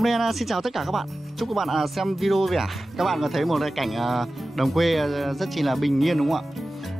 Long Đen à, xin chào tất cả các bạn. Chúc các bạn à, xem video vui vẻ. Các bạn có thấy một cái cảnh à, đồng quê rất chỉ là bình yên đúng không ạ?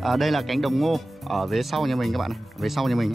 À, Đây là cánh đồng ngô ở phía sau nhà mình các bạn Phía sau nhà mình.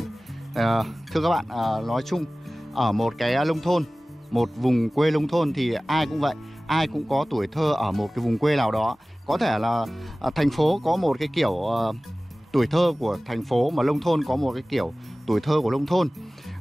À, Thưa các bạn nói chung Ở một cái nông thôn Một vùng quê nông thôn thì ai cũng vậy. Ai cũng có tuổi thơ ở một cái vùng quê nào đó. Có thể là thành phố có một cái kiểu tuổi thơ của thành phố Mà nông thôn có một cái kiểu tuổi thơ của nông thôn.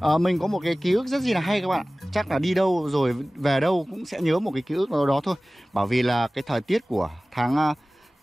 À, Mình có một cái ký ức rất gì là hay các bạn chắc là đi đâu rồi về đâu cũng sẽ nhớ một cái ký ức nào đó thôi. Bởi vì là cái thời tiết của tháng à,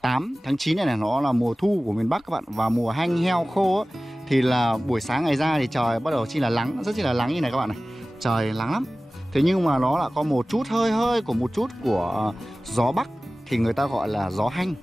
8, tháng 9 này, là nó là mùa thu của miền Bắc các bạn. Và mùa hanh heo khô ấy, thì là buổi sáng ngày ra thì trời bắt đầu chỉ là nắng, rất chi là nắng như này các bạn này. Trời nắng lắm. Thế nhưng mà nó lại có một chút hơi hơi của một chút của à, gió Bắc Thì người ta gọi là gió hanh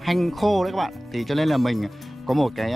Hanh khô đấy các bạn. Thì cho nên là mình có một cái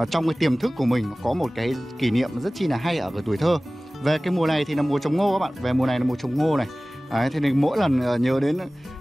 uh, Trong cái tiềm thức của mình có một cái kỷ niệm rất chi là hay ở cái tuổi thơ về cái mùa này thì là mùa trồng ngô các bạn. Về mùa này là mùa trồng ngô này. Đấy, thế nên mỗi lần ờ, nhớ đến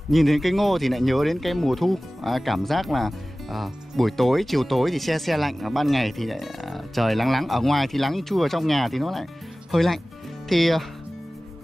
nhìn đến cái ngô thì lại nhớ đến cái mùa thu. À, cảm giác là à, buổi tối chiều tối thì xe xe lạnh ban ngày thì lại à, trời lắng lắng. Ở ngoài thì lắng chui vào trong nhà thì nó lại hơi lạnh. Thì à,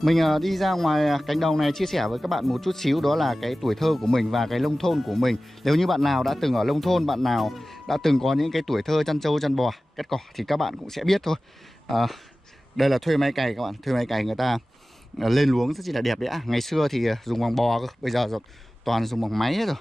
mình à, đi ra ngoài cánh đồng này chia sẻ với các bạn một chút xíu đó là cái tuổi thơ của mình và cái nông thôn của mình. Nếu như bạn nào đã từng ở nông thôn bạn nào đã từng có những cái tuổi thơ chăn trâu chăn bò cắt cỏ thì các bạn cũng sẽ biết thôi. À, đây là thuê máy cày các bạn thuê máy cày người ta à, lên luống rất là đẹp đấy ngày xưa thì à, dùng bằng bò cơ bây giờ rồi toàn dùng bằng máy hết rồi.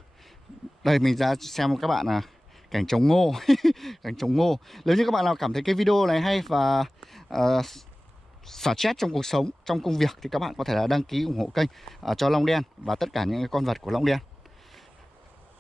Đây mình ra xem các bạn là cảnh trồng ngô. Cảnh trồng ngô. Nếu như các bạn nào cảm thấy cái video này hay và uh, xả chết trong cuộc sống trong công việc thì các bạn có thể là đăng ký ủng hộ kênh uh, cho long đen và tất cả những cái con vật của long đen.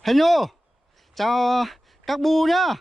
Hello! Chào các bu nhá.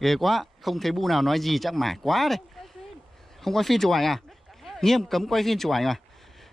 Ghê quá không thấy bu nào nói gì chắc mải quá đây không quay phim chụp ảnh à? Nghiêm cấm quay phim chụp ảnh à?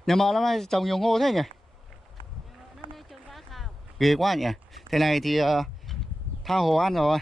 Nhà mợ năm nay trồng nhiều ngô thế nhỉ? Ghê quá nhỉ? Thế này thì uh, tha hồ ăn rồi.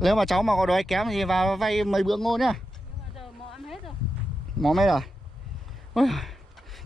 Nếu mà cháu mà có đói kém thì vào vay mấy bữa ngô nhá. Mò hết rồi à? Ôi,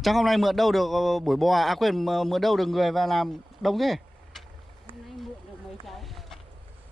Chắc hôm nay mượn đâu được ờ, buổi bò À? à quên mượn đâu được người và làm đông thế?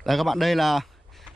Đây các bạn đây là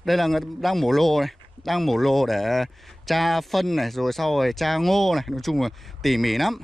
Đây là người đang mổ lô này. Đang mổ lô để cha phân này rồi sau rồi cha ngô này. Nói chung là tỉ mỉ lắm.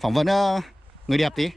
Phỏng vấn uh, người đẹp tí.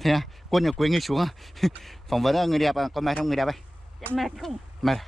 Thế à? Quân nhà quế nghịch xuống à? Phỏng vấn uh, người đẹp à? con mệt không người đẹp đây? Dạ, mệt không. Mệt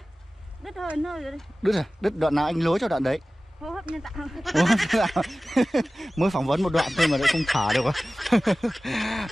đứt hơi nơi rồi đứt à? Đứt đoạn nào? Anh lối cho đoạn đấy. Hô hấp nhân tạo. Mới phỏng vấn một đoạn thôi mà lại không thả được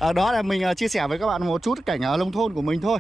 à, đó là mình uh, chia sẻ với các bạn một chút cảnh uh, nông thôn của mình thôi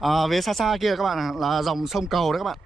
à, về xa xa kia các bạn là dòng sông cầu đấy các bạn.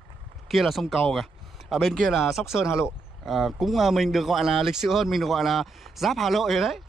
Kia là sông cầu kìa. Ở bên kia là sóc sơn hà nội à, cũng à, mình được gọi là lịch sự hơn mình được gọi là giáp hà nội rồi đấy.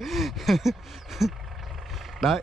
Đấy.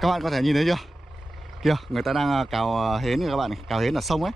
Các bạn có thể nhìn thấy chưa? Kia người ta đang à, cào à, hến kìa các bạn này cào hến là sông ấy.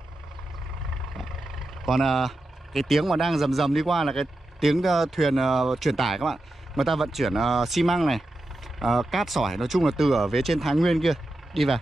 Còn à, cái tiếng mà đang rầm rầm đi qua là cái tiếng thuyền truyền tải các bạn. Người ta vận chuyển xi măng này cát sỏi nói chung là từ ở phía trên thái nguyên kia đi về.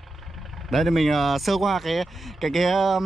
Đấy thì mình ờ, sơ qua cái cái cái ờ,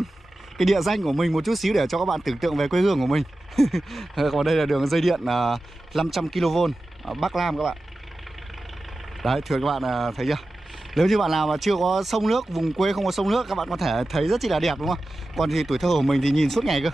cái địa danh của mình một chút xíu để cho các bạn tưởng tượng về quê hương của mình. Ờ, còn đây là đường dây điện uh, 500 kV ở Bắc Nam các bạn. Đấy thưa các bạn uh, thấy chưa? Nếu như bạn nào mà chưa có sông nước vùng quê không có sông nước các bạn có thể thấy rất chỉ là đẹp đúng không? Còn thì tuổi thơ của mình thì nhìn suốt ngày cơ.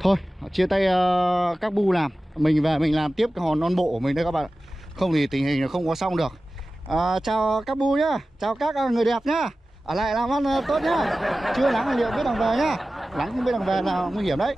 Thôi chia tay uh, các bu làm. Mình về mình làm tiếp cái hòn non bộ của mình đây các bạn không thì tình hình là không có xong được à, chào các bu nhá. Chào các ờ, người đẹp nhá. Ở lại làm ăn ờ, tốt nhá. Chưa nắng liệu biết đường về nhá. Nắng không biết đường về là nguy hiểm đấy.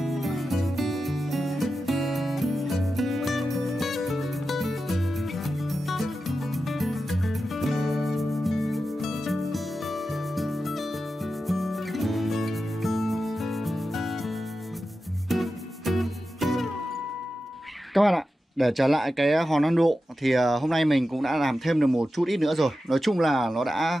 Các bạn ạ. Để trở lại cái ờ, hòn non bộ thì ờ, hôm nay mình cũng đã làm thêm được một chút ít nữa rồi. Nói chung là nó đã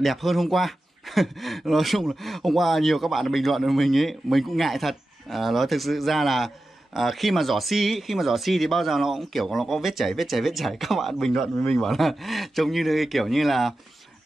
đẹp hơn hôm qua. Nói chung là hôm qua nhiều các bạn bình luận với mình ấy mình cũng ngại thật. Ờ, à, nói thực sự ra là à, khi mà giỏ si ý, khi mà giỏ si thì bao giờ nó cũng kiểu nó có vết chảy vết chảy vết chảy. Các bạn bình luận với mình bảo là trông như cái kiểu như là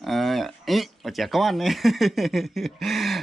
à, ý, của trẻ con đấy.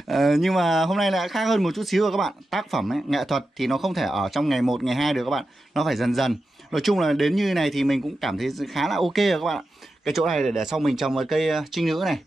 à, nhưng mà hôm nay lại khác hơn một chút xíu rồi các bạn. Tác phẩm ấy, nghệ thuật thì nó không thể ở trong ngày 1, ngày 2 được các bạn. Nó phải dần dần. Nói chung là đến như này thì mình cũng cảm thấy khá là ok rồi các bạn cái chỗ này để, để sau mình trồng một cây trinh nữ này.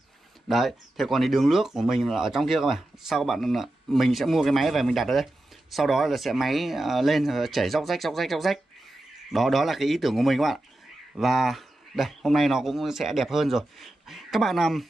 Đấy thế còn thì đường nước của mình là ở trong kia các bạn. Sau các bạn ờ, mình sẽ mua cái máy về mình đặt ở đây. Sau đó là sẽ máy ờ, lên chảy róc rách róc rách róc rách. Đó đó là cái ý tưởng của mình các bạn và đây hôm nay nó cũng sẽ đẹp hơn rồi các bạn làm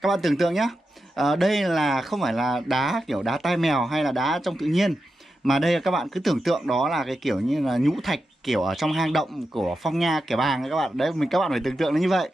các bạn tưởng tượng nhé à, ờ, đây là không phải là đá kiểu đá tai mèo hay là đá trong tự nhiên mà đây các bạn cứ tưởng tượng đó là cái kiểu như là nhũ thạch kiểu ở trong hang động của phong nha kẻ bàng các bạn. Đấy mình các bạn phải tưởng tượng nó như vậy.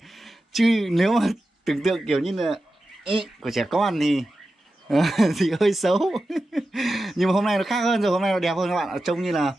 Chứ nếu mà tưởng tượng kiểu như là ý, của trẻ con thì ờ, thì hơi xấu. Nhưng mà hôm nay nó khác hơn rồi hôm nay nó đẹp hơn các bạn trông như là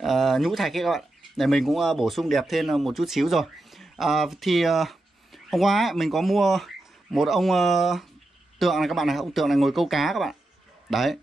uh, nhũ thạch ấy các bạn. Để mình cũng uh, bổ sung đẹp thêm một chút xíu rồi. Uh, thì uh, hôm qua ấy, mình có mua một ông uh, tượng này các bạn này ông tượng này ngồi câu cá các bạn. Đấy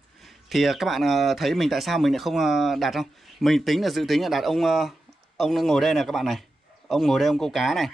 thì uh, các bạn uh, thấy mình tại sao mình lại không uh, không? Mình tính là dự tính là đặt ông uh, ông ngồi đây này các bạn này. Ông ngồi đây ông câu cá này.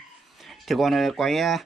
Thì còn uh, quay uh,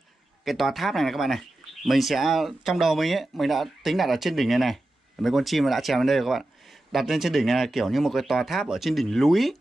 cái tòa tháp này này các bạn này mình sẽ trong đầu mình ấy mình đã tính đặt ở trên đỉnh này này. Mấy con chim đã trèo lên đây rồi các bạn. Đặt lên trên đỉnh này kiểu như một cái tòa tháp ở trên đỉnh núi.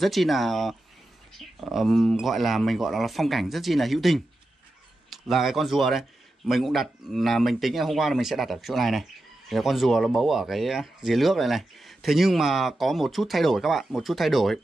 Rất chi là um, gọi là mình gọi là phong cảnh rất chi là hữu tình và cái con rùa đây mình cũng đặt là mình tính hôm qua là mình sẽ đặt ở chỗ này này. Thì con rùa nó bấu ở cái dưới nước này này. Thế nhưng mà có một chút thay đổi các bạn một chút thay đổi.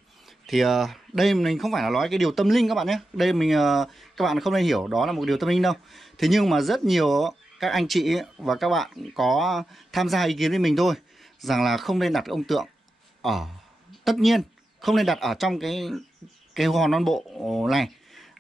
Thì uh, đây mình không phải là nói cái điều tâm linh các bạn nhé. Đây mình uh, các bạn không nên hiểu đó là một điều tâm linh đâu. Thế nhưng mà rất nhiều các anh chị và các bạn có tham gia ý kiến với mình thôi rằng là không nên đặt ông tượng ở tất nhiên không nên đặt ở trong cái cái hòn non bộ này.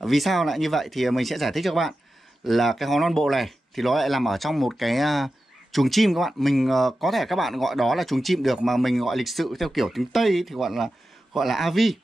Vì sao lại như vậy thì mình sẽ giải thích cho các bạn là cái hòn non bộ này thì nó lại nằm ở trong một cái à, chuồng chim các bạn. Mình ờ, có thể các bạn gọi đó là chuồng chim được mà mình gọi lịch sự theo kiểu tiếng tây thì gọi là gọi là avi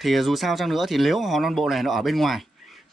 thì dù sao chăng nữa thì nếu hòn non bộ này nó ở bên ngoài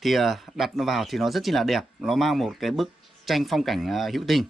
thì ờ, đặt nó vào thì nó rất chi là đẹp. Nó mang một cái bức tranh phong cảnh à, hữu tình.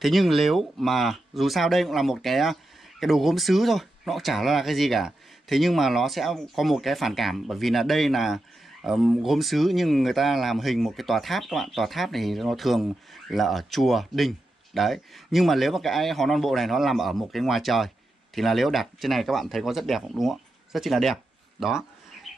Thế nhưng nếu mà dù sao đây cũng là một cái à, cái đồ gốm sứ thôi, nó chả là cái gì cả. Thế nhưng mà nó sẽ có một cái phản cảm bởi vì là đây là um, gốm sứ nhưng người ta làm hình một cái tòa tháp các bạn. Tòa tháp này nó thường là ở chùa đình đấy. Nhưng mà nếu mà cái hòn non bộ này nó nằm ở một cái ngoài trời thì là nếu đặt trên này các bạn thấy có rất đẹp đúng không? Rất chỉ là đẹp. Đó.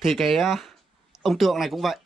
Thì cái ờ, ông tượng này cũng vậy.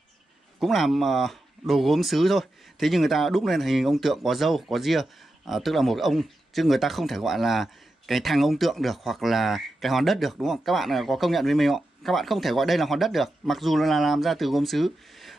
Cũng làm ờ, đồ gốm sứ thôi. Thế nhưng người ta đúc lên hình ông tượng có dâu có ria à, ờ, tức là một ông. Chứ người ta không thể gọi là cái thằng ông tượng được hoặc là cái hòn đất được đúng không? Các bạn có công nhận với mình không các bạn không thể gọi đây là hòn đất được mặc dù là làm ra từ gốm sứ.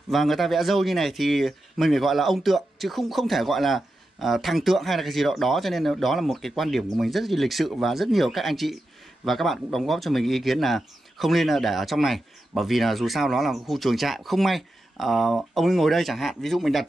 Và người ta vẽ dâu như này thì mình phải gọi là ông tượng chứ không không thể gọi là uh, thằng tượng hay là cái gì đó. Đó cho nên đó là một cái quan điểm của mình rất là lịch sự và rất nhiều các anh chị. Và các bạn cũng đóng góp cho mình ý kiến là không nên để ở trong này bởi vì là dù sao nó là khu chuồng trại. Không may uh, ông ấy ngồi đây chẳng hạn ví dụ mình đặt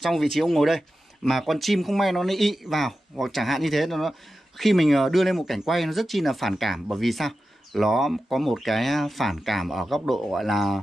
trong vị trí ông ngồi đây mà con chim không may nó lại ị vào hoặc chẳng hạn như thế nó khi mình à, đưa lên một cảnh quay nó rất chi là phản cảm. Bởi vì sao? Nó có một cái phản cảm ở góc độ gọi là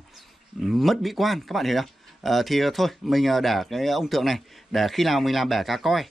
mất mỹ quan các bạn hiểu không à, ờ, thì thôi mình ờ, để cái ông tượng này để khi nào mình làm bể cá coi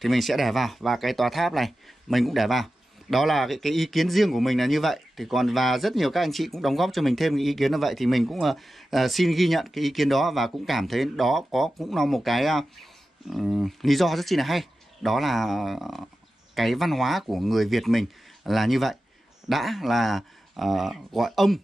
thì mình sẽ để vào. Và cái tòa tháp này mình cũng để vào. Đó là cái, cái ý kiến riêng của mình là như vậy. Thì còn và rất nhiều các anh chị cũng đóng góp cho mình thêm cái ý kiến như vậy thì mình cũng uh, uh, xin ghi nhận cái ý kiến đó và cũng cảm thấy đó có cũng là một cái uh, lý do rất chi là hay. Đó là cái văn hóa của người Việt mình là như vậy đã là uh, gọi ông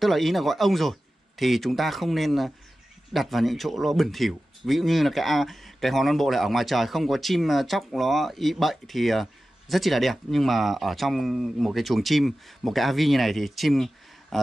tức là ý là gọi ông rồi thì chúng ta không nên ờ, đặt vào những chỗ nó bẩn thỉu. Ví dụ như là cái cái hòn non bộ này ở ngoài trời không có chim ờ, chóc nó y bậy thì rất chỉ là đẹp. Nhưng mà ở trong một cái chuồng chim một cái AV như này thì chim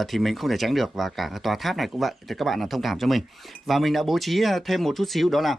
thì mình không thể tránh được và cả tòa tháp này cũng vậy. Thì các bạn là thông cảm cho mình. Và mình đã bố trí thêm một chút xíu đó là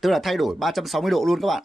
tức là thay đổi 360 độ luôn các bạn.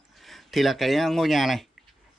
Thì là cái ngôi nhà này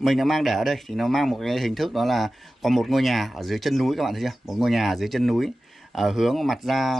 mình đã mang để ở đây thì nó mang một cái hình thức đó là có một ngôi nhà ở dưới chân núi các bạn thấy chưa? Một ngôi nhà ở dưới chân núi ở hướng mặt ra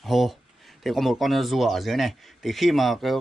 hồ. Thì có một con rùa ở dưới này. Thì khi mà cái,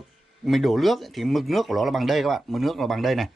mình đổ nước thì mực nước của nó là bằng đây các bạn. Mực nước là bằng đây này.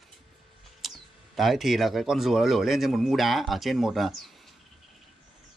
Đấy thì là cái con rùa nó nổi lên trên một mu đá ở trên một ờ,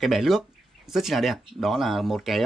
cái bể nước rất chi là đẹp. Đó là một cái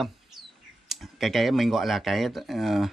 cái cái mình gọi là cái uh,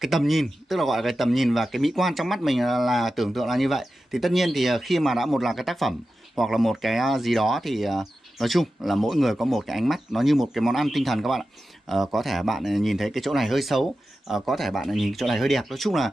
cái tầm nhìn tức là gọi là cái tầm nhìn và cái mỹ quan trong mắt mình là, là tưởng tượng là như vậy. Thì tất nhiên thì ờ, khi mà đã một là cái tác phẩm hoặc là một cái ờ, gì đó thì ờ, nói chung là mỗi người có một cái ánh mắt nó như một cái món ăn tinh thần các bạn ạ. À, có thể bạn nhìn thấy cái chỗ này hơi xấu à, có thể bạn nhìn chỗ này hơi đẹp. Nói chung là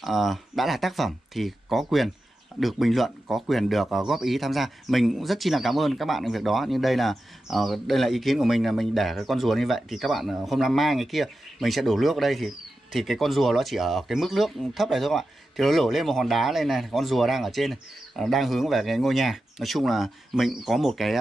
à, đã là tác phẩm thì có quyền được bình luận có quyền được uh, góp ý tham gia. Mình cũng rất chi là cảm ơn các bạn ở việc đó. Nhưng đây là uh, đây là ý kiến của mình là mình để cái con rùa như vậy thì các bạn uh, hôm nay mai ngày kia mình sẽ đổ nước ở đây thì thì cái con rùa nó chỉ ở cái mức nước thấp này thôi các bạn. Thì nó nổi lên một hòn đá lên này con rùa đang ở trên này à, đang hướng về cái ngôi nhà. Nói chung là mình có một cái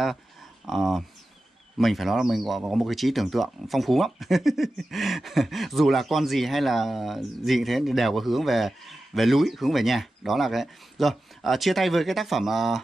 uh, mình phải nói là mình có, có một cái trí tưởng tượng phong phú lắm. Dù là con gì hay là gì thế thì đều có hướng về về núi hướng về nhà. Đó là cái rồi uh, chia tay với cái tác phẩm uh,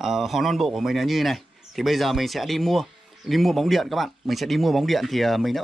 uh, hòn non bộ của mình là như này. Thì bây giờ mình sẽ đi mua đi mua bóng điện các bạn. Mình sẽ đi mua bóng điện thì à, mình đã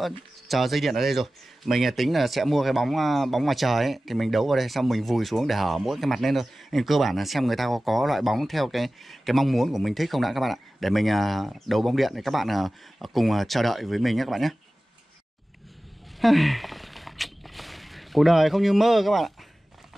chờ dây điện ở đây rồi. Mình à, tính là sẽ mua cái bóng à, bóng ngoài trời ấy thì mình đấu vào đây xong mình vùi xuống để hở mỗi cái mặt lên thôi. Nhưng cơ bản là xem người ta có, có loại bóng theo cái cái mong muốn của mình thích không đã các bạn ạ. Để mình đấu bóng điện thì các bạn cùng chờ đợi với mình nhé các bạn nhé. Cuộc đời không như mơ các bạn ạ.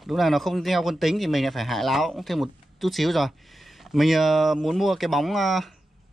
Đúng là nó không theo quân tính thì mình phải hại láo thêm một chút xíu rồi. Mình muốn mua cái bóng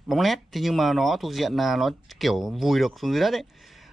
bóng led thì nhưng mà nó thuộc diện là nó kiểu vùi được xuống dưới đất ấy.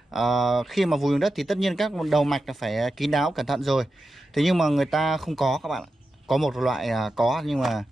À, khi mà vùi xuống đất thì tất nhiên các đầu mạch là phải kín đáo cẩn thận rồi. Thế nhưng mà người ta không có các bạn ạ. Có một loại à, có nhưng mà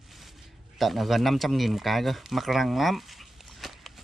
tận là gần 500 nghìn một cái cơ. Mặc răng lắm.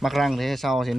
Mặc răng thế sau thì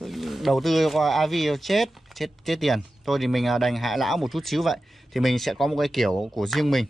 đầu tư qua AV chết chết chết tiền. Thôi thì mình à, đành hạ lão một chút xíu vậy. Thì mình sẽ có một cái kiểu của riêng mình.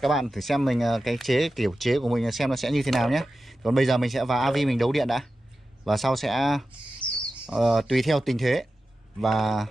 Các bạn thử xem mình à, cái chế kiểu chế của mình xem nó sẽ như thế nào nhé còn bây giờ mình sẽ vào AV mình đấu điện đã. Và sau sẽ uh, tùy theo tình thế. Và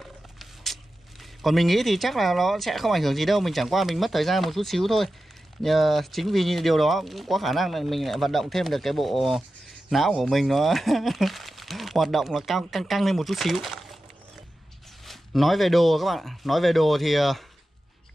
còn mình nghĩ thì chắc là nó sẽ không ảnh hưởng gì đâu. Mình chẳng qua mình mất thời gian một chút xíu thôi. Nhờ, chính vì điều đó cũng có khả năng là mình lại vận động thêm được cái bộ não của mình nó hoạt động nó căng căng căng lên một chút xíu. Nói về đồ các bạn nói về đồ thì ờ,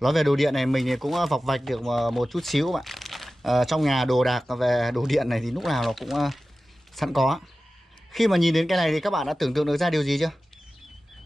nói về đồ điện này mình cũng ờ, vọc vạch được một chút xíu các bạn Ờ, trong nhà đồ đạc về đồ điện này thì lúc nào nó cũng uh, sẵn có. Khi mà nhìn đến cái này thì các bạn đã tưởng tượng được ra điều gì chưa?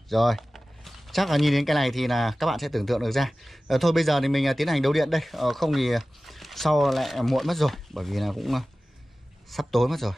Rồi chắc là nhìn đến cái này thì là các bạn sẽ tưởng tượng được ra. À, thôi bây giờ thì mình tiến hành đấu điện đây. À, không thì sau lại muộn mất rồi bởi vì là cũng uh, sắp tối mất rồi.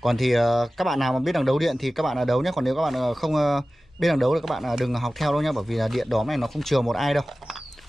Còn thì uh, các bạn nào mà biết đằng đấu điện thì các bạn là đấu nhé. Còn nếu các bạn uh, không uh, biết đằng đấu thì các bạn đừng học theo đâu nhé bởi vì là điện đóm này nó không chừa một ai đâu.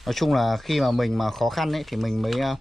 Nói chung là khi mà mình mà khó khăn ấy thì mình mới uh,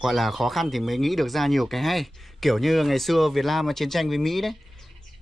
gọi là khó khăn thì mới nghĩ được ra nhiều cái hay. Kiểu như ngày xưa Việt Nam mà chiến tranh với Mỹ đấy.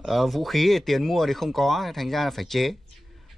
Ờ, vũ khí thì tiền mua thì không có thành ra là phải chế.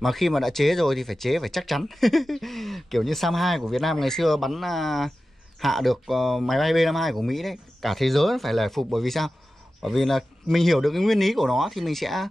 Mà khi mà đã chế rồi thì phải chế phải chắc chắn. Kiểu như Sam 2 của Việt Nam ngày xưa bắn à, hạ được uh, máy bay B52 của Mỹ đấy. Cả thế giới phải lời phục bởi vì sao? Bởi vì là mình hiểu được cái nguyên lý của nó thì mình sẽ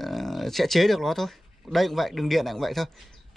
uh, sẽ chế được nó thôi. Đây cũng vậy đường điện này cũng vậy thôi.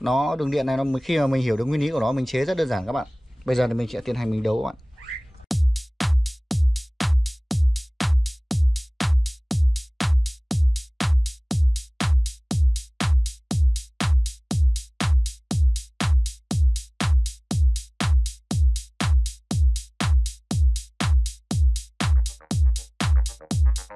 Nó đường điện này nó khi mà mình hiểu được nguyên lý của nó mình chế rất đơn giản các bạn. Bây giờ thì mình sẽ tiến hành mình đấu các bạn.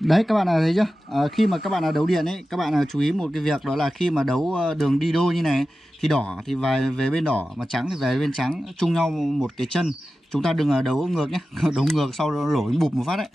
Đấy các bạn nào thấy chưa? À, Khi mà các bạn nào đấu điện ấy Các bạn nào chú ý một cái việc đó là khi mà đấu ờ, đường đi đôi như này Thì đỏ thì về, về bên đỏ Mà trắng thì về bên trắng Chung nhau một cái chân. Chúng ta đừng ờ, đấu ngược nhé Đấu ngược sau đó lỗi bụp một phát đấy.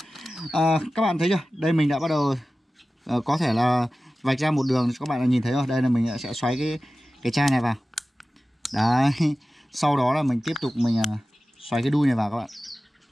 À, Các bạn thấy chưa? Đây mình đã bắt đầu à, Có thể là vạch ra một đường Các bạn đã nhìn thấy rồi. Đây là mình sẽ xoáy cái cái chai này vào. Đấy. Sau đó là mình tiếp tục mình xoáy cái đuôi này vào các bạn.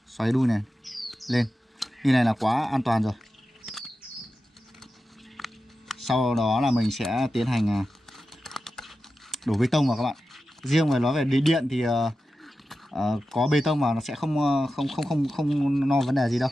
Xoáy cái đuôi này lên. Như này là quá an toàn rồi sau đó là mình sẽ tiến hành à, đổ bê tông vào các bạn. Riêng về nói về điện điện thì uh, uh, có bê tông vào nó sẽ không ờ, không không không không no vấn đề gì đâu.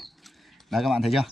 Đấy các bạn thấy chưa?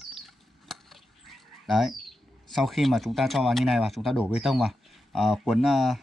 Đấy. Sau khi mà chúng ta cho vào như này và chúng ta đổ bê tông vào uh, cuốn uh,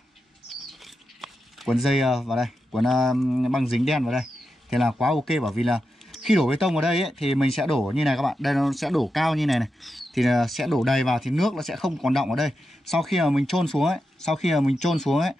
cuốn dây uh, vào đây cuốn uh, băng dính đen vào đây thì là quá ok bởi vì là khi đổ bê tông vào đây ấy, thì mình sẽ đổ như này các bạn. Đây nó sẽ đổ cao như này này thì ờ, sẽ đổ đầy vào thì nước nó sẽ không còn động ở đây. Sau khi mà mình trôn xuống ấy sau khi mà mình trôn xuống ấy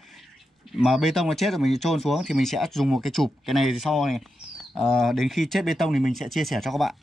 mà bê tông nó chết rồi mình trôn xuống thì mình sẽ dùng một cái chụp. Cái này thì sau này uh, đến khi chết bê tông thì mình sẽ chia sẻ cho các bạn.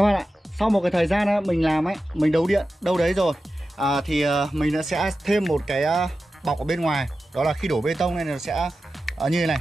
Các bạn ạ sau một cái thời gian á, mình làm ấy mình đấu điện đâu đấy rồi à, thì ờ, mình sẽ thêm một cái ờ, bọc ở bên ngoài. Đó là khi đổ bê tông này nó sẽ ờ, như thế này.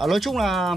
À, nói chung là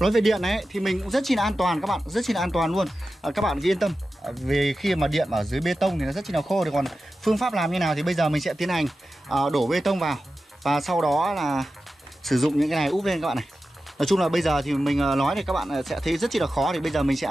nói về điện này thì mình cũng rất chi là an toàn các bạn rất chi là an toàn luôn. À, các bạn cứ yên tâm. À, về khi mà điện ở dưới bê tông thì nó rất chi là khô thì còn phương pháp làm như nào thì bây giờ mình sẽ tiến hành à, đổ bê tông vào. Và sau đó là sử dụng những cái này úp lên các bạn này. Nói chung là bây giờ thì mình nói thì các bạn sẽ thấy rất chi là khó thì bây giờ mình sẽ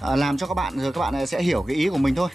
à, làm cho các bạn rồi các bạn ờ, sẽ hiểu cái ý của mình thôi.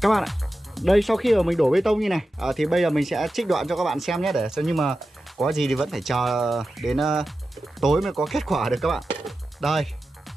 Các bạn ạ đây sau khi mà mình đổ bê tông như này à, thì bây giờ mình sẽ trích đoạn cho các bạn xem nhé để nhưng mà có gì thì vẫn phải chờ đến uh, tối mới có kết quả được các bạn. Đây,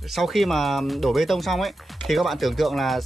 sau khi mà đổ bê tông xong ấy, thì các bạn tưởng tượng là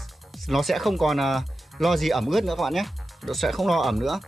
nó sẽ không còn à, lo gì ẩm ướt nữa các bạn nhé. Nó sẽ không lo ẩm nữa.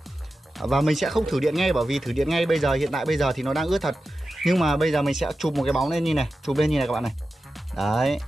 Và mình sẽ không thử điện ngay, bởi vì thử điện ngay bây giờ, hiện tại bây giờ thì nó đang ướt thật. Nhưng mà bây giờ mình sẽ chụp một cái bóng lên như này, chụp lên như này các bạn này. Đấy.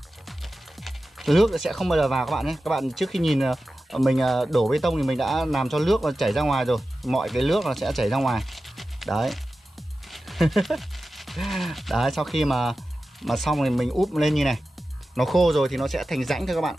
Nước sẽ không bao giờ vào các bạn nhé. Các bạn trước khi nhìn à, mình à, đổ bê tông thì mình đã làm cho nước nó chảy ra ngoài rồi. Mọi cái nước nó sẽ chảy ra ngoài. Đấy. đấy, sau khi mà mà xong thì mình úp lên như này. Nó khô rồi thì nó sẽ thành rãnh thôi các bạn.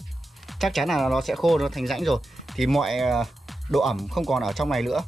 Chắc chắn là nó sẽ khô, nó thành rãnh rồi. Thì mọi ờ, độ ẩm không còn ở trong này nữa.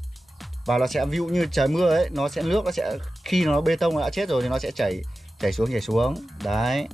Và nó sẽ, ví dụ như trời mưa ấy, nó sẽ, nước nó sẽ, khi nó bê tông nó đã chết rồi thì nó sẽ chảy chảy xuống chảy xuống. Đấy.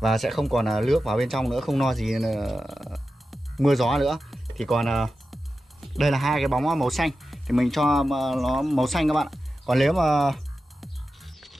Và sẽ không còn là nước vào bên trong nữa, không no gì ờ, mưa gió nữa. Thì còn ờ, đây là hai cái bóng màu xanh. Thì mình cho nó màu xanh các bạn còn nếu mà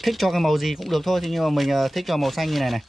thích cho cái màu gì cũng được thôi thế nhưng mà mình ờ, thích cho màu xanh như này này.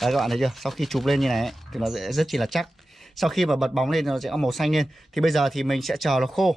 Đấy các bạn thấy chưa? Sau khi chụp lên như này ấy, thì nó sẽ rất chỉ là chắc. Sau khi mà bật bóng lên nó sẽ có màu xanh lên. Thì bây giờ thì mình sẽ chờ nó khô.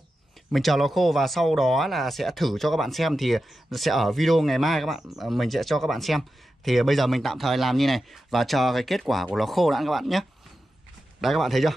Mình chờ nó khô và sau đó là sẽ thử cho các bạn xem thì sẽ ở video ngày mai các bạn. Ờ, mình sẽ cho các bạn xem. Thì bây giờ mình tạm thời làm như này và chờ cái kết quả của nó khô đã các bạn nhé. Đấy các bạn thấy chưa?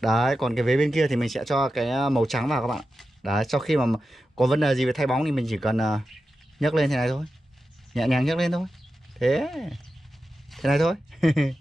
Đấy còn cái vế bên kia thì mình sẽ cho cái ờ, màu trắng vào các bạn đấy sau khi mà có vấn đề gì về thay bóng thì mình chỉ cần nhấc lên thế này thôi. Nhẹ nhàng nhấc lên thôi. Thế. Thế này thôi.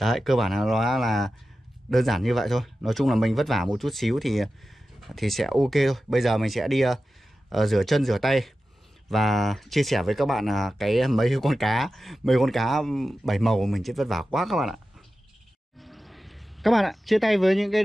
Đấy cơ bản là nó là đơn giản như vậy thôi. Nói chung là mình vất vả một chút xíu thì thì sẽ ok thôi. Bây giờ mình sẽ đi uh, rửa chân rửa tay và chia sẻ với các bạn uh, cái mấy con cá mấy con cá bảy màu của mình chết vất vả quá các bạn ạ. Các bạn ạ chia tay với những cái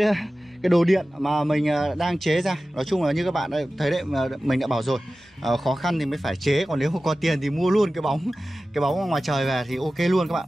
cái đồ điện mà mình à, đang chế ra. Nói chung là như các bạn đã thấy đấy mà mình đã bảo rồi à, khó khăn thì mới phải chế còn nếu mà có tiền thì mua luôn cái bóng cái bóng ngoài trời về thì ok luôn các bạn.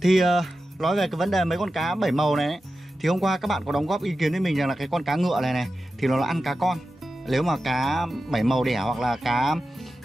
Thì à, nói về cái vấn đề mấy con cá bảy màu này thì hôm qua các bạn có đóng góp ý kiến với mình rằng là cái con cá ngựa này này thì nó là ăn cá con. Nếu mà cá bảy màu đẻ hoặc là cá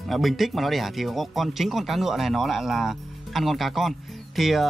à, bình tích mà nó đẻ thì con chính con cá ngựa này nó lại là ăn con cá con. Thì uh,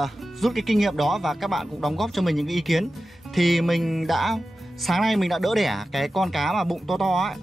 rút cái kinh nghiệm đó và các bạn cũng đóng góp cho mình những cái ý kiến thì mình đã sáng nay mình đã đỡ đẻ cái con cá mà bụng to to ấy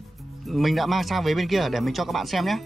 mình đã mang sang với bên kia để mình cho các bạn xem nhé.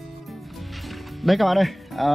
Đây các bạn ơi à,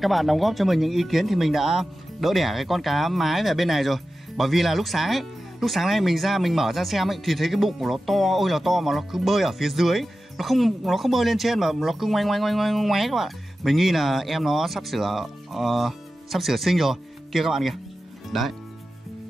các bạn đóng góp cho mình những ý kiến thì mình đã đỡ đẻ cái con cá mái về bên này rồi. Bởi vì là lúc sáng ấy lúc sáng nay mình ra mình mở ra xem ấy thì thấy cái bụng của nó to ôi là to mà nó cứ bơi ở phía dưới. Nó không nó không bơi lên trên mà nó cứ ngoay ngoay ngoay ngoay ngoáy các bạn mình nghi là em nó sắp sửa uh, sắp sửa sinh rồi. Kia các bạn kìa. Đấy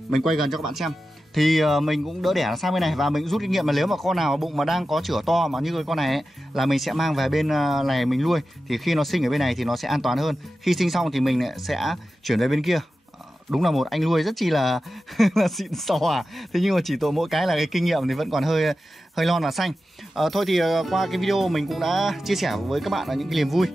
mình quay gần cho các bạn xem thì ờ, mình cũng đỡ đẻ nó sang bên này. Và mình rút kinh nghiệm mà nếu mà con nào bụng mà đang có chửa to mà như cái con này ấy, là mình sẽ mang về bên ờ, này mình nuôi. Thì khi nó sinh ở bên này thì nó sẽ an toàn hơn. Khi sinh xong thì mình sẽ chuyển về bên kia. Ờ, đúng là một anh nuôi rất chi là là xịn sò à. Thế nhưng mà chỉ tội mỗi cái là cái kinh nghiệm thì vẫn còn hơi hơi lon và xanh. À, thôi thì qua cái video mình cũng đã chia sẻ với các bạn là những cái niềm vui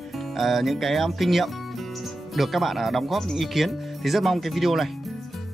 à, những cái um, kinh nghiệm được các bạn đóng góp những ý kiến. Thì rất mong cái video này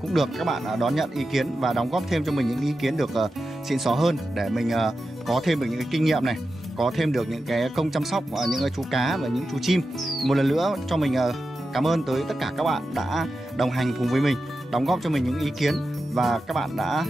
cũng được các bạn à, đón nhận ý kiến và đóng góp thêm cho mình những ý kiến được ờ, xịn xó hơn để mình ờ, có thêm được những cái kinh nghiệm này có thêm được những cái công chăm sóc và những cái chú cá và những chú chim. Một lần nữa cho mình ờ, cảm ơn tới tất cả các bạn đã đồng hành cùng với mình đóng góp cho mình những ý kiến và các bạn đã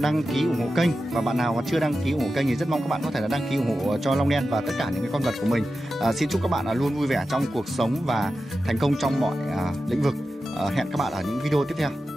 đăng ký ủng hộ kênh. Và bạn nào mà chưa đăng ký ủng hộ kênh thì rất mong các bạn có thể là đăng ký ủng hộ cho Long Đen và tất cả những cái con vật của mình. À, xin chúc các bạn là luôn vui vẻ trong cuộc sống và thành công trong mọi à, lĩnh vực. À, hẹn các bạn ở những video tiếp theo.